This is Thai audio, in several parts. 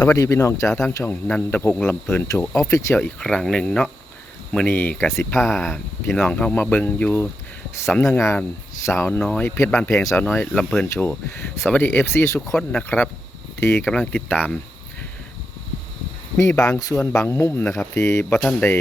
สวัสดีพี่น้องจ้าทั้งช่องนันทพงษ์ลำเพลินโชว์ออฟฟิเชียลอีกครั้งหนึ่งเนาะมื้อนี้กสิผ้าพี่น้องเข้ามาเบิงอยู่สำนักงานสาวน้อยเพชรบ้านแพงสาวน้อยลำเพลินโชว์สวัสดี FC ทุกคนนะครับ ที่กำลังติดตาม มีบางส่วนบางมุมนะครับ ที่บ่ท่านได้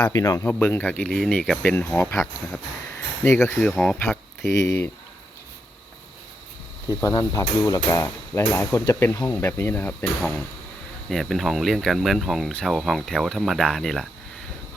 าพี่น้องเข้าเบิงคักอีหลีนี่ก็เป็นหอพักนะครับ นี่ก็คือหอพักที่ ที่พอนั่นพักอยู่แล้วก็หลาย ๆ คนจะเป็นห้องแบบนี้นะครับ เป็นห้องเนี่ยเป็นห้องเรียงกันเหมือนห้องเช่าห้องแถวธรรมดานี่แหละ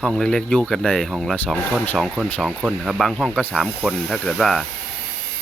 ห้องเล็กๆอยู่กันได้ห้องละสองคนสองคนสองคนครับบางห้องก็สามคน ถ้าเกิดว่า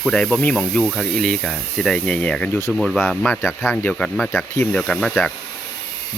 ผู้ใดบ่มีหมองอยู่คักอีลีกะสิได้แย่ๆกันอยู่สมมุติว่ามาจากทางเดียวกันมาจากทีมเดียวกันมาจาก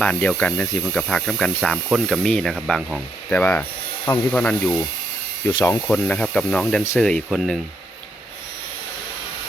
บ้านเดียวกันจังซี่มันก็พักนํกันสามคนก็มีนะครับ บางห้อง แต่ว่าห้องที่พอนันอยู่อยู่สองคนนะครับ กับน้องแดนเซอร์อีกคนหนึ่ง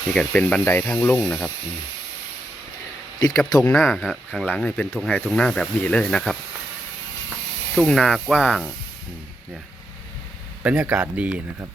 นี่ก็เป็นบันไดทางลงนะครับติดกับธงหน้าครับข้างหลังนี่เป็นธงไฮธงหน้าแบบนี้เลยนะครับ ทุ่งนากว้างเนี่ยบรรยากาศดีนะครับ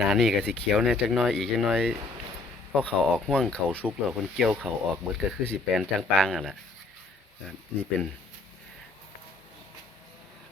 นานี่ก็สีเขียวเนี่ยจักน้อยอีกจักน้อยพอเขาออกห่วงเขาชุกแล้วคนเกี่ยวเขาออกเบิดก็คือสีแปนจางปางอะแหละนี่เป็น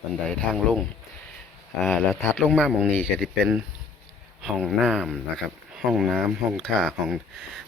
บันไดทางลงอ่าแล้วถัดลงมามองนี้ก็จะเป็น ห้องน้ำนะครับ ห้องน้ำห้องท่าห้อง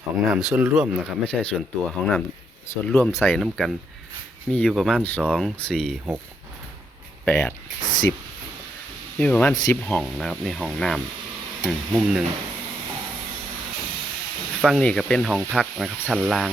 ห้องน้ำส่วนร่วมนะครับ ไม่ใช่ส่วนตัวห้องน้ำส่วนร่วมใส่น้ำกัน มีอยู่ประมาณสองสี่หกแปดสิบมีประมาณสิบห้องนะครับในห้องน้ำอืมุมหนึ่งฝั่งนี้ก็เป็นห้องพักนะครับชั้นล่าง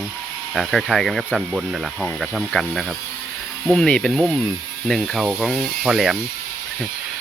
อ่าคล้ายๆกันกับชั้นบนนั่นแหละห้องก็ซ้ำกันนะครับ มุมนี้เป็นมุมหนึ่งเข่าของพ่อแหลม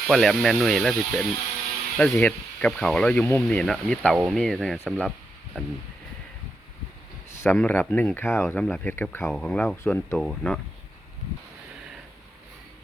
พ่อแหลมแม่นุ่ยแล้วสิเป็น แล้วสิเฮ็ดกับเขาเราอยู่มุมนี่เนาะมีเตามีจังไงสำหรับอันสำหรับนึ่งข้าวสำหรับเฮ็ดกับเขาของเราส่วนโตวเนาะ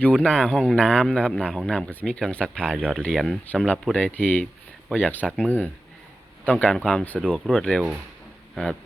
อยู่หน้าห้องน้ำนะครับหน้าห้องน้ำก็สิมีเครื่องซักผ้าหยอดเหรียญสำหรับผู้ใดที่บ่าอยากซักมือต้องการความสะดวกรวดเร็วนะครับ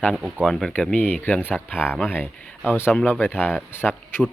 ทางองค์กรเพิ่นก็มีเครื่องซักผ้ามาให้เอาสำหรับไว้ถ้าซักชุด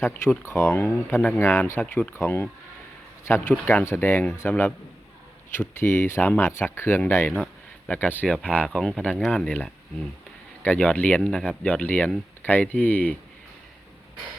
ซักชุดของพนักงานซักชุดของ ซักชุดการแสดงสำหรับชุดที่สามารถซักเครื่องได้เนาะแล้วก็เสื้อผ้าของพนักงานนี่แหละอืมก็หยอดเหรียญนะครับ หยอดเหรียญใครที่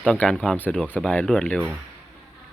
ต้องการความสะดวกสบายรวดเร็ว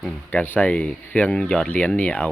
อืมก็ใส่เครื่องหยอดเหรียญนี่เอา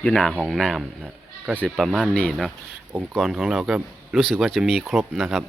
อยู่หน้าห้องน้ำนะก็สิประมาณนี้เนาะองค์กรของเราก็รู้สึกว่าจะมีครบนะครับ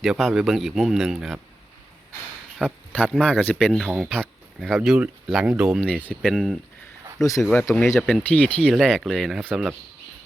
เดี๋ยวพาไปเบิ่งอีกมุมหนึ่งนะครับ ครับถัดมาก็จะเป็นห้องพัก นะครับอยู่หลังโดมนี่สิเป็นรู้สึกว่าตรงนี้จะเป็นที่ที่แรกเลยนะครับสำหรับ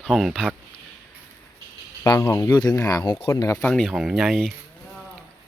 ห้องพัก บางห้องอยู่ถึงหาหกคนนะครับ ฟังนี่ห้องใหญ่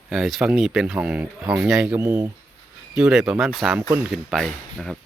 เอ่อฟังนี่เป็นห้องห้องใหญ่กระมูอยู่ได้ประมาณสามคนขึ้นไปนะครับ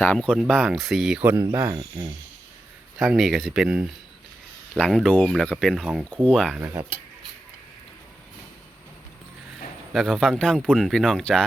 สามคนบ้างสี่คนบ้างทางนี้ก็สิเป็นหลังโดมแล้วก็เป็นห้องครัวนะครับ แล้วก็ฟังทางพุ่นพี่น้องจ๋า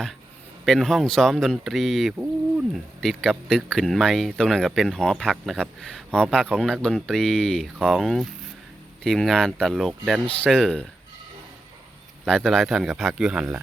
เป็นห้องซ้อมดนตรีพูนติดกับตึกขึ้นไม้ตรงนั้นก็เป็นหอพักนะครับ หอพักของนักดนตรีของทีมงานตลกแดนเซอร์ หลายต่อหลายท่านกับพักอยู่หันละ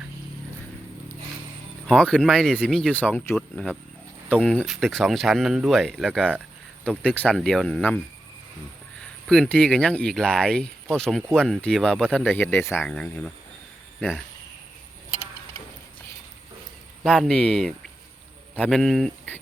หอขึ้นไม้นี่สิมีอยู่สองจุดนะครับ ตรงตึกสองชั้นนั้นด้วย แล้วก็ตรงตึกสั้นเดียวนั่นำพื้นที่ก็ยังอีกหลายพอสมควรที่ว่าบ่ท่านได้เฮ็ดได้สร้างหยังเห็นไหมเนี่ย ร้านนี่ถ้ามัน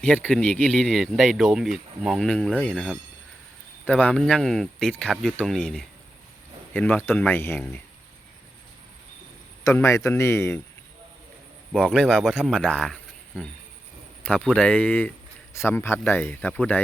เฮ็ดขึ้นอีกอีลีนี่ได้โดมอีกมองหนึ่งเลยนะครับ แต่ว่ามันยังติดขัดอยู่ตรงนี้นี่ เห็นบ่ต้นไม้แห้งนี่ต้นไม้ต้นนี้ บอกเลยว่าบ่ธรรมดาถ้าผู้ใดสัมผัสได้ถ้าผู้ใด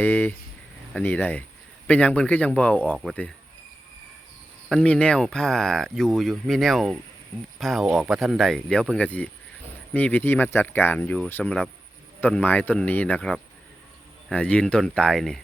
อันนี้ได้ เป็นหยังเพิ่นคือยังบ่เอาออกว่าติมันมีแนวผ้าอยู่อยู่มีแนวผ้าเอาออกว่าท่านใดเดี๋ยวเพิ่นก็สิ มีวิธีมาจัดการอยู่สำหรับต้นไม้ต้นนี้นะครับยืนต้นตายเนี่ย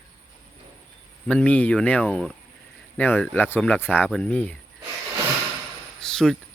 มันมีอยู่แนวแนวหลักสมรักษาเพิ่นมี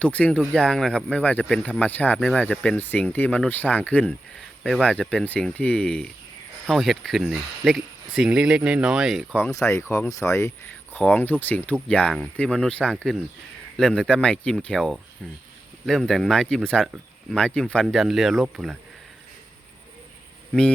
ทุกสิ่งทุกอย่างนะครับ ไม่ว่าจะเป็นธรรมชาติ ไม่ว่าจะเป็นสิ่งที่มนุษย์สร้างขึ้น ไม่ว่าจะเป็นสิ่งที่เฮาเฮ็ดขึ้นนี่เล็กสิ่งเล็กๆน้อยๆของใส่ของสอยของทุกสิ่งทุกอย่างที่มนุษย์สร้างขึ้น เริ่มตั้งแต่ไม้จิ้มแขวเริ่มแต่ไม้จิ้มสัต ไม้จิ้มฟันยันเรือลบพุ่นละมี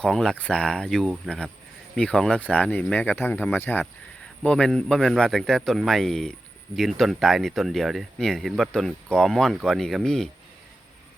ของรักษาอยู่นะครับ มีของรักษานี่แม้กระทั่งธรรมชาติบ่แมนบ่แมนว่าตั้งแต่ต้นไม้ยืนต้นตายนี่ต้นเดียวเด้เนี่ยเห็นว่าต้นกอม่อนกอนี่ก็มี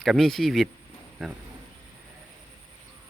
ก็มีชีวิตนะ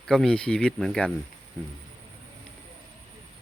ก็มีชีวิตเหมือนกัน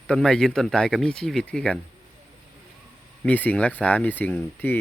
ต้นไม้ยืนต้นตายก็มีชีวิตคือกัน มีสิ่งรักษา มีสิ่งที่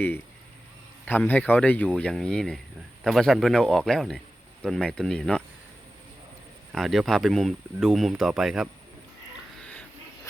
ทำให้เขาได้อยู่อย่างนี้เนี่ยธรรมชาติเพิ่นเอาออกแล้วเนี่ยต้นไม้ต้นนี้เนาะอ่าเดี๋ยวพาไปมุมดูมุมต่อไปครับ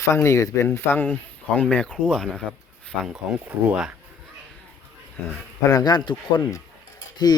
ฟังนี่ก็จะเป็นฟังของแม่ครัวนะครับ ฝั่งของครัวอ่าพนักงานทุกคนที่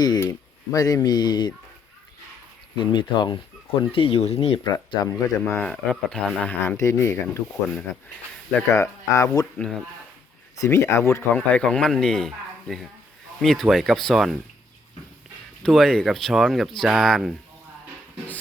ไม่ได้มีเงินมีทองคนที่อยู่ที่นี่ประจำก็จะมารับประทานอาหารที่นี่กันทุกคนนะครับ แล้วก็อาวุธนะครับสิมีอาวุธของไผของมั่นนี่นี่ครับ มีถ้วยกับซ่อนถ้วยกับช้อนกับจาน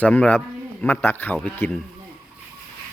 สำหรับมาตักเข่าวไปกิน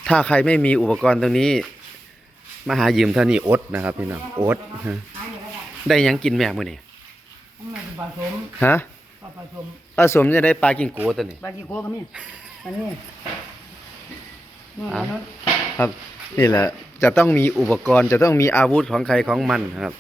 ถ้าใครไม่มีอุปกรณ์ตรงนี้ มาหายืมเท่านี้อดนะครับพี่น้องอดฮะได้หยังกินแม่มื้อนี้มันเป็นปลาสมฮะปลาปลาสมผสมจะได้ปลากิงโกตัวนี้ปลากี่โกก็มีอันนี้นี่อะอันนั้นครับนี่แหละจะต้องมีอุปกรณ์จะต้องมีอาวุธของใครของมันครับ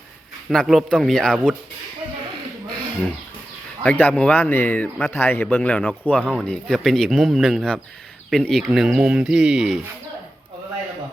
นักรบต้องมีอาวุธอืม หลังจากเมื่อวานนี่มาทายเห็นเบิ่งแล้วเนาะครัวเฮานี่คือเป็นอีกมุมหนึ่งครับ เป็นอีกหนึ่งมุมที่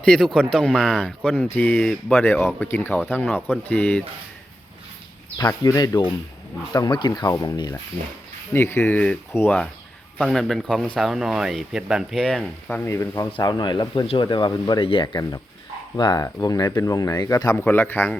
ที่ทุกคนต้องมาคนที่บ่ได้ออกไปกินเขาทั้งนอกคนที่พักอยู่ในโดม ต้องมากินเขามองนี้แหละนี่นี่คือครัวฝั่งนั้นเป็นของสาวน้อย เพชรบานแพงฝั่งนี้เป็นของสาวน้อย แล้วเพื่อนโชว์แต่ว่าเพิ่นบ่ได้แยกกันดอก ว่าวงไหนเป็นวงไหนก็ทำคนละครั้ง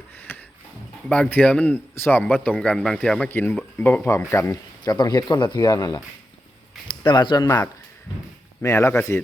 บางเทื่อมันซ้อมบ่ตรงกัน บางเทื่อมากินบ่บ่พร้อมกัน ก็ต้องเฮ็ดคนละเทื่อนั่นล่ะ แต่ว่าส่วนมาก แม่เราก็สิ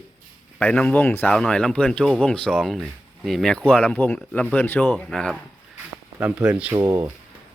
ไปนำวงสาวน้อยลำเพิ่นโชว์วงสองนี่นี่แม่ครัวลำพงลำเพิ่นโชว์นะครับลำเพิ่นโชว์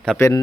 ถ้าเป็น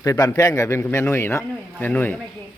เพชรบานแพงก็เป็นแม่นุ่ยเนาะแม่นุ่ยก็ไม่เก่ง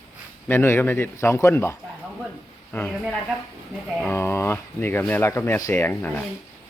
แม่นุ่ยก็แม่ติดสองคนบ่จ่ายสองคนอ่านี่ก็ไม่รักครับไม่แต่อ๋อนี่ก็แม่รักก็แม่แสงนั่นล่ะ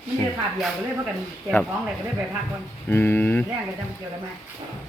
นี่มีภาพเดียวเลยเพราะกันเก็บครับของอะไรก็เลยไปพักก่อนอืมแรกก็จำเกี่ยวกันมา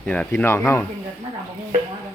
นี่แหละพี่น้องเฮากินกับมาจากบ่ฮู้ว่ากัน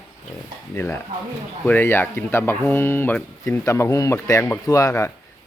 นี่แหละเขานี่ผู้ใดอยากกินตำบักฮุงบักกินตำบักฮุงบักแตงบักทั่วก็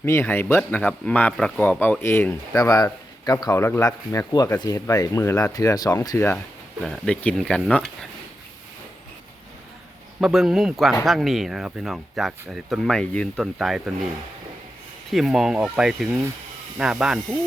มีไห้เบิดนะครับ มาประกอบเอาเอง แต่ว่ากับเขาวลักๆ แม่ครัวก็สิเฮ็ดไว้มือละเทือสองเทือนะได้กินกันเนาะมาเบิ่งมุมกว้างข้างนี้นะครับพี่น้องจากไอ้ต้นไม้ยืนต้นตายต้นนี้ ที่มองออกไปถึง หน้าบ้านพู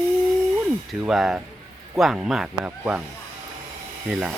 นถือว่ากว้างมากนะครับกว้างนี่แหละ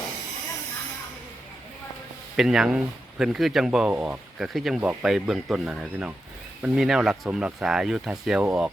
เป็นยังเพิ่นคือจังบ่ออก ก็คือจังบอกไปเบื้องต้นนะนะพี่น้องมันมีแนวหลักสมรักษาอยู่ทาเซียวออก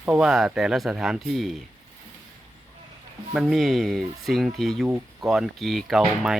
เพราะว่าแต่ละสถานที่ มันมีสิ่งที่อยู่ก่อนกีเก่าใหม่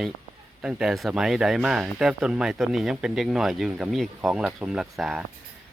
ตั้งแต่สมัยใดมาตั้งแต่ต้นไม้ต้นนี้ยังเป็นเด็กหน้อยยู่ก็มีของหลักสมรักษา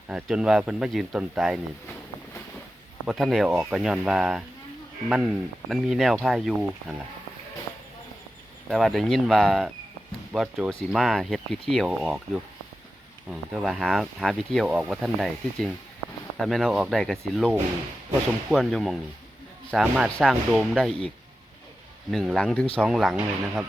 อ่าจนว่าเพิ่นมายืนต้นตายนี่ บ่ทันได้เอาออกก็ย้อนว่ามันมันมีแนวผ้าอยู่นั่นล่ะแต่ว่าได้ยินว่าบอสโจสีมาเฮ็ดพิธีเอาออกอยู่แต่ว่าหาหาพิธีเอาออกว่าท่านใดที่จริง ถ้าแม่เอาออกได้ก็สิโล่งพอสมควรอยู่มองนี้ สามารถสร้างโดมได้อีกหนึ่งหลังถึงสองหลังเลยนะครับ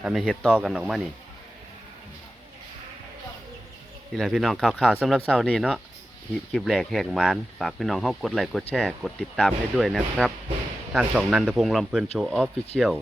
ถ้าไม่เฮ็ดต่อกันออกมานี่นี่แหละพี่น้องข่าวๆสำหรับเช้านี้เนาะ คลิปคลิปแรกแหกหมาน ฝากพี่น้องเฮากดไลค์กดแชร์กดติดตามให้ด้วยนะครับ ทางช่องนันทพงศ์ลำเพลินโชว์ออฟฟิเชียล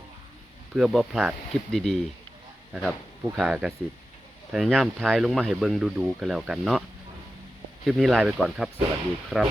เพื่อบ่พลาดคลิปดีๆนะครับ ผู้ขากสิทธิ์พยายามทายลงมาให้เบิงดูๆกันแล้วกันเนาะคลิปนี้ลาไปก่อนครับ สวัสดีครับ